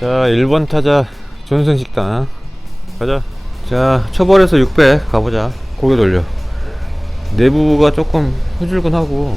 자 1번 타자 존승식당. 가자. 자 초벌에서 600 가보자. 고개 돌려. 내부가 조금 후줄근하고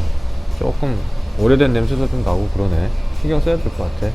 조금 오래된 냄새도 좀 나고 그러네. 신경 써야 될 것 같아.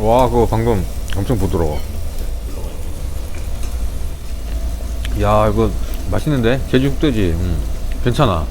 와 그거 방금 엄청 부드러워. 야 이거 맛있는데? 제주 흑돼지. 음, 괜찮아.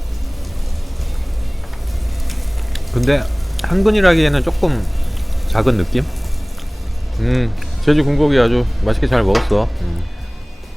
근데 한근이라기에는 조금 작은 느낌? 음 제주 군고기 아주 맛있게 잘 먹었어. 음.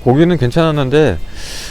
고기는 괜찮았는데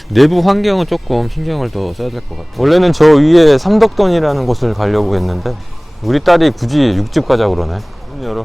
내부 환경은 조금 신경을 더 써야 될 것 같아. 원래는 저 위에 삼덕동이라는 곳을 가려고 했는데 우리 딸이 굳이 육즙 가자 그러네. 문 열어.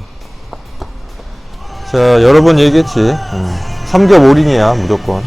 자 여러 번 얘기했지. 음. 삼겹 올인이야 무조건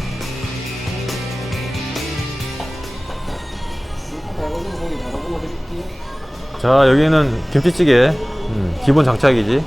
자 여기는 김치찌개. 음, 기본 장착이지.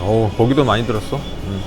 어우 고기도 많이 들었어. 음.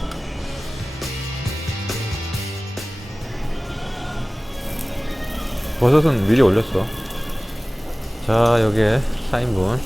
버섯은 미리 올렸어. 자 여기에 4인분.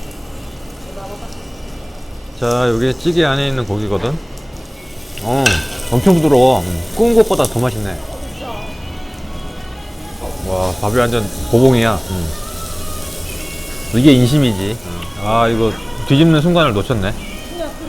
자 여기 찌개 안에 있는 고기거든. 어 엄청 부드러워. 음, 구운 것보다 더 맛있네 와 밥이 완전 고봉이야 음. 이게 인심이지 아 이거 뒤집는 순간을 놓쳤네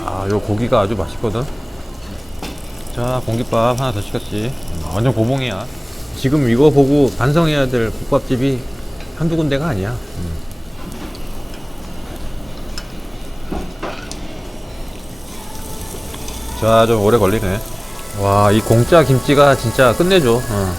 아 요 고기가 아주 맛있거든 자 공깃밥 하나 더 시켰지 음, 완전 고봉이야 지금 이거 보고 반성해야 될 국밥집이 한두 군데가 아니야 음. 자, 좀 오래 걸리네. 와, 이 공짜 김치가 진짜 끝내줘. 어.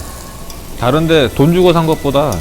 다른데 돈 주고 산 것보다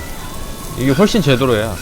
이게 훨씬 제대로야.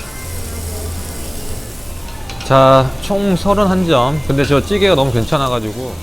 자, 총 31점. 근데 저 찌개가 너무 괜찮아가지고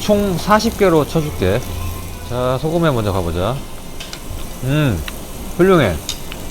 총 40개로 쳐줄게. 자, 소금에 먼저 가보자. 음, 훌륭해.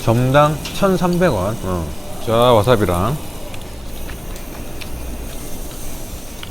점당 1,300원. 어. 자, 와사비랑.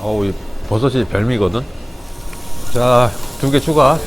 어우, 이 버섯이 별미거든. 자, 두 개 추가.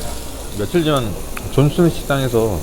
며칠 전 존슨 식당에서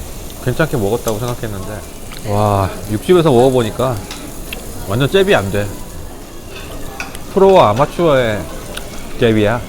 괜찮게 먹었다고 생각했는데, 와, 육집에서 먹어보니까 완전 잽이 안 돼. 프로와 아마추어의 잽이야.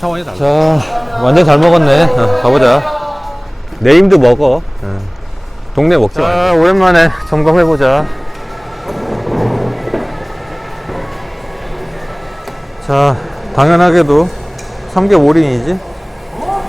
차원이 달라. 자, 완전 잘 먹었네. 어, 가보자. 네임도 먹어. 동네 먹지 말자, 오랜만에 점검해보자. 자, 당연하게도 삼겹 올인이지.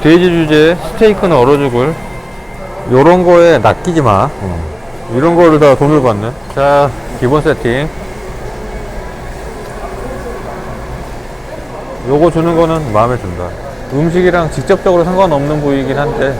돼지 주제 스테이크는 얼어 죽을. 요런 거에 낚이지 마. 이런 거를 다 돈을 받네. 자, 기본 세팅. 요거 주는 거는 마음에 든다. 음식이랑 직접적으로 상관없는 부위이긴 한데,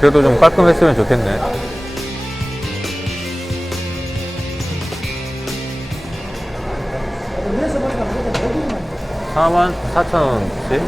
그래도 좀 깔끔했으면 좋겠네. 4만 4천 원씩.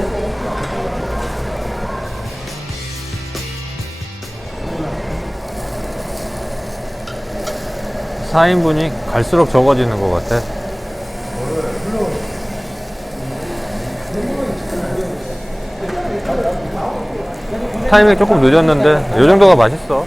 4인분이 갈수록 적어지는 것 같아. 타이밍이 조금 늦었는데, 이 정도가 맛있어.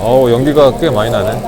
어우, 연기가 꽤 많이 나네.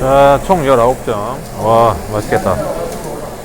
자, 총 19점. 와, 맛있겠다.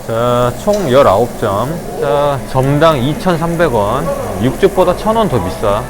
자, 총 19점. 자, 점당 2,300원. 육즙보다 1,000원 더 비싸.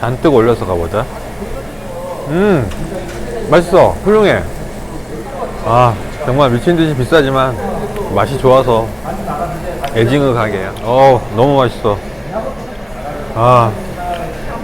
잔뜩 올려서 가보자. 음, 맛있어. 훌륭해. 아, 정말 미친 듯이 비싸지만 맛이 좋아서 애징어 가게야. 어우, 너무 맛있어. 아,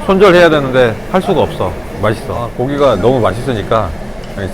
손절해야 되는데 할 수가 없어. 맛있어. 아, 고기가 너무 맛있으니까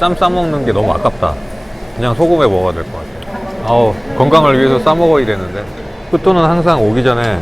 쌈 싸먹는 게 너무 아깝다. 그냥 소금에 먹어야 될 것 같아. 아우, 건강을 위해서 싸먹어야 되는데. 끝도는 항상 오기 전에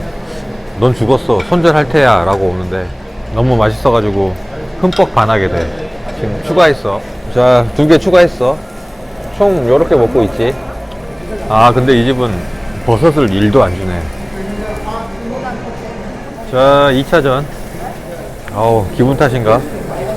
넌 죽었어. 손절할 테야. 라고 오는데 너무 맛있어가지고 흠뻑 반하게 돼. 지금 추가했어. 자, 두 개 추가했어. 총 요렇게 먹고 있지. 아, 근데 이 집은 버섯을 일도 안 주네. 자, 2차전. 아우, 기분 탓인가?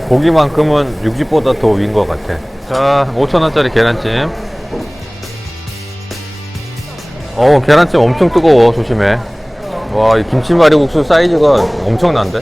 고기만큼은 육즙보다 더 위인 것 같아. 자, 5천원짜리 계란찜. 어 계란찜 엄청 뜨거워. 조심해. 와, 이 김치말이국수 사이즈가 엄청난데?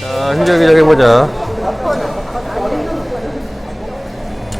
자, 휘적휘적 해보자.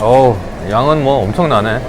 어우, 양은 뭐 엄청나네.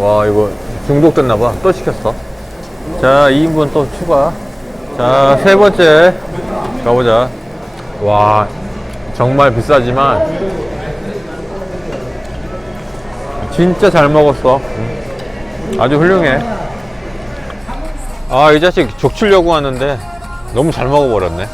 와, 이거 중독됐나봐. 또 시켰어. 자, 2인분 또 추가. 자, 세 번째. 가보자. 와, 정말 비싸지만, 진짜 잘 먹었어. 음. 아주 훌륭해. 아, 이 자식 족치려고 하는데, 너무 잘 먹어버렸네.